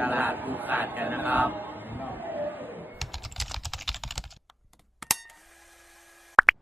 ตลาดผูกขาดกันนะครับ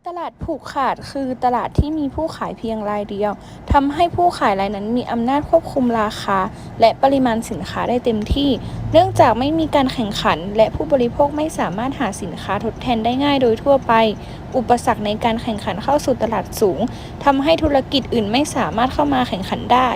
ตลาดผูกขาดคือตลาดที่มีผู้ขายเพียงรายเดียวทำให้ผู้ขายรายนั้นมีอำนาจควบคุมราคา และปริมาณสินค้าได้เต็มที่ เนื่องจากไม่มีการแข่งขัน และผู้บริโภคไม่สามารถหาสินค้าทดแทนได้ง่ายโดยทั่วไป อุปสรรคในการแข่งขันเข้าสู่ตลาดสูงทำให้ธุรกิจอื่นไม่สามารถเข้ามาแข่งขันได้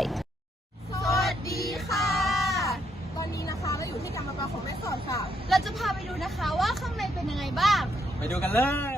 ดูกันเลย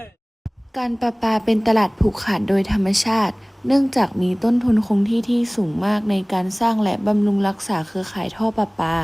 การประปาเป็นตลาดผูกขาดโดยธรรมชาติ เนื่องจากมีต้นทุนคงที่ที่สูงมากในการสร้างและบำรุงรักษาเครือข่ายท่อประปา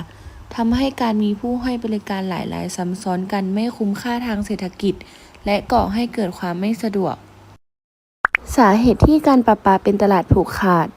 ทำให้การมีผู้ให้บริการหลายรายซ้ำซ้อนกันไม่คุ้มค่าทางเศรษฐกิจ และก่อให้เกิดความไม่สะดวก สาเหตุที่การประปาเป็นตลาดผูกขาด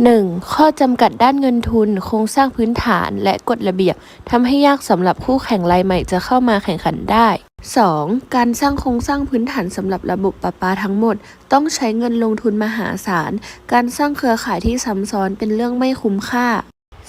1. ข้อจำกัดด้านเงินทุน โครงสร้างพื้นฐานและกฎระเบียบทำให้ยากสำหรับคู่แข่งรายใหม่จะเข้ามาแข่งขันได้ 2. การสร้างโครงสร้างพื้นฐานสำหรับระบบประปาทั้งหมด ต้องใช้เงินลงทุนมหาศาล การสร้างเครือข่ายที่ซ้ำซ้อนเป็นเรื่องไม่คุ้มค่า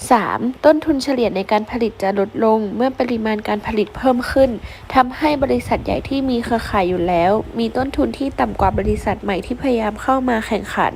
3. ต้นทุนเฉลี่ยในการผลิตจะลดลงเมื่อปริมาณการผลิตเพิ่มขึ้นทำให้บริษัทใหญ่ที่มีเครือข่ายอยู่แล้ว มีต้นทุนที่ต่ำกว่าบริษัทใหม่ที่พยายามเข้ามาแข่งขัน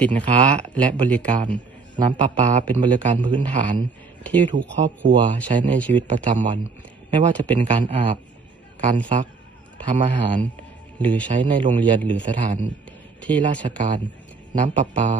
สินค้าและบริการ น้ำประปาเป็นบริการพื้นฐานที่ทุกครอบครัวใช้ในชีวิตประจำวัน ไม่ว่าจะเป็นการอาบ การซักทำอาหาร หรือใช้ในโรงเรียนหรือสถานที่ราชการ น้ำประปา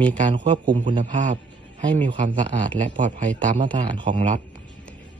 มีการควบคุมคุณภาพ ให้มีความสะอาดและปลอดภัยตามมาตรฐานของรัฐ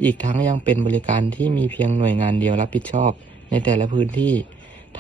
อีกทั้งยังเป็นบริการที่มีเพียงหน่วยงานเดียวรับผิดชอบในแต่ละพื้นที่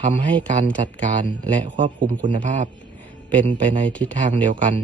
ทำให้การจัดการและควบคุมคุณภาพ เป็นไปในทิศทางเดียวกัน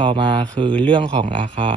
ต่อมาคือเรื่องของราคา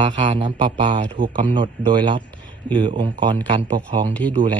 ราคาน้ำประปาถูกกำหนดโดยรัฐ หรือองค์กรการปกครองที่ดูแล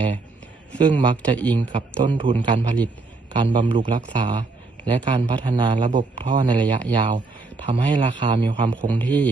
ซึ่งมักจะอิงกับต้นทุนการผลิต การบำรุงรักษา และการพัฒนาระบบท่อในระยะยาวทำให้ราคามีความคงที่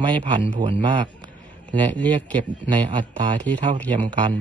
ไม่ผันผวนมาก และเรียกเก็บในอัตราที่เท่าเทียมกัน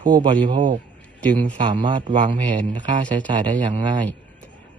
ผู้บริโภค จึงสามารถวางแผนค่าใช้จ่ายได้อย่างง่าย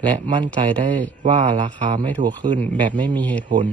และมั่นใจได้ว่าราคาไม่ถูกขึ้นแบบไม่มีเหตุผล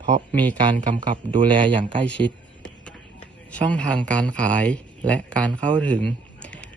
เพราะมีการกำกับดูแลอย่างใกล้ชิด ช่องทางการขายและการเข้าถึง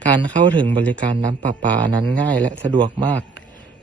การเข้าถึงบริการน้ำประปานั้นง่ายและสะดวกมาก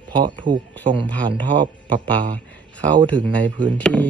เพราะถูกส่งผ่านท่อประปาเข้าถึงในพื้นที่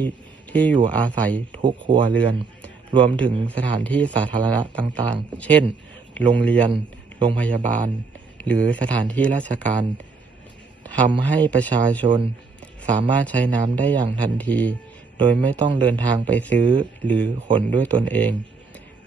ที่อยู่อาศัยทุกครัวเรือน รวมถึงสถานที่สาธารณะต่างๆ เช่น โรงเรียน โรงพยาบาล หรือสถานที่ราชการทำให้ประชาชนสามารถใช้น้ำได้อย่างทันที โดยไม่ต้องเดินทางไปซื้อหรือขนด้วยตนเอง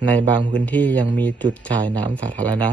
ในบางพื้นที่ยังมีจุดจ่ายน้ำสาธารณะ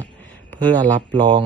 เพื่อรับรอง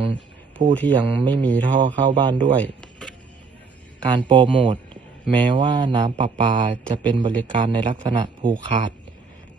ผู้ที่ยังไม่มีท่อเข้าบ้านด้วย การโปรโมท แม้ว่าน้ำประปาจะเป็นบริการในลักษณะผูกขาด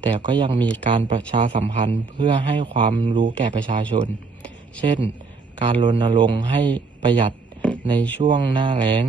แต่ก็ยังมีการประชาสัมพันธ์เพื่อให้ความรู้แก่ประชาชน เช่น การรณรงค์ให้ประหยัดในช่วงหน้าแล้ง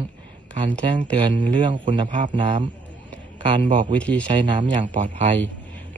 การแจ้งเตือนเรื่องคุณภาพน้ำ การบอกวิธีใช้น้ำอย่างปลอดภัย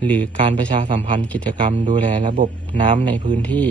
หรือการประชาสัมพันธ์กิจกรรมดูแลระบบน้ำในพื้นที่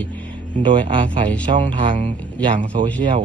โดยอาศัยช่องทางอย่างโซเชียล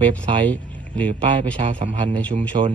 เว็บไซต์ หรือป้ายประชาสัมพันธ์ในชุมชน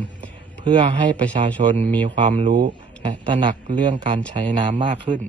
เพื่อให้ประชาชนมีความรู้ และตระหนักเรื่องการใช้น้ำมากขึ้น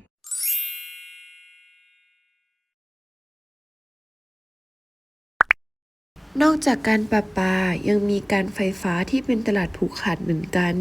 นอกจากการประปา ยังมีการไฟฟ้าที่เป็นตลาดผูกขาดเหมือนกัน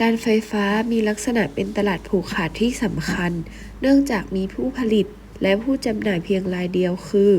การไฟฟ้ามีลักษณะเป็นตลาดผูกขาดที่สำคัญ เนื่องจากมีผู้ผลิตและผู้จำหน่ายเพียงรายเดียวคือ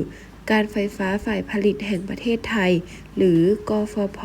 การไฟฟ้าฝ่ายผลิตแห่งประเทศไทย หรือกฟผ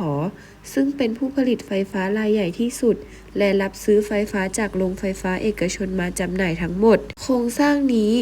ซึ่งเป็นผู้ผลิตไฟฟ้ารายใหญ่ที่สุด และรับซื้อไฟฟ้าจากโรงไฟฟ้าเอกชนมาจำหน่ายทั้งหมด โครงสร้างนี้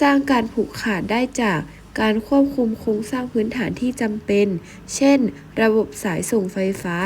สร้างการผูกขาดได้จากการควบคุมโครงสร้างพื้นฐานที่จำเป็น เช่น ระบบสายส่งไฟฟ้า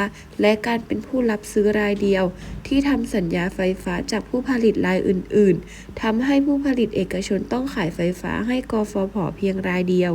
และการเป็นผู้รับซื้อรายเดียว ที่ทำสัญญาไฟฟ้าจากผู้ผลิตรายอื่น ๆ ทำให้ผู้ผลิตเอกชนต้องขายไฟฟ้าให้กฟผเพียงรายเดียว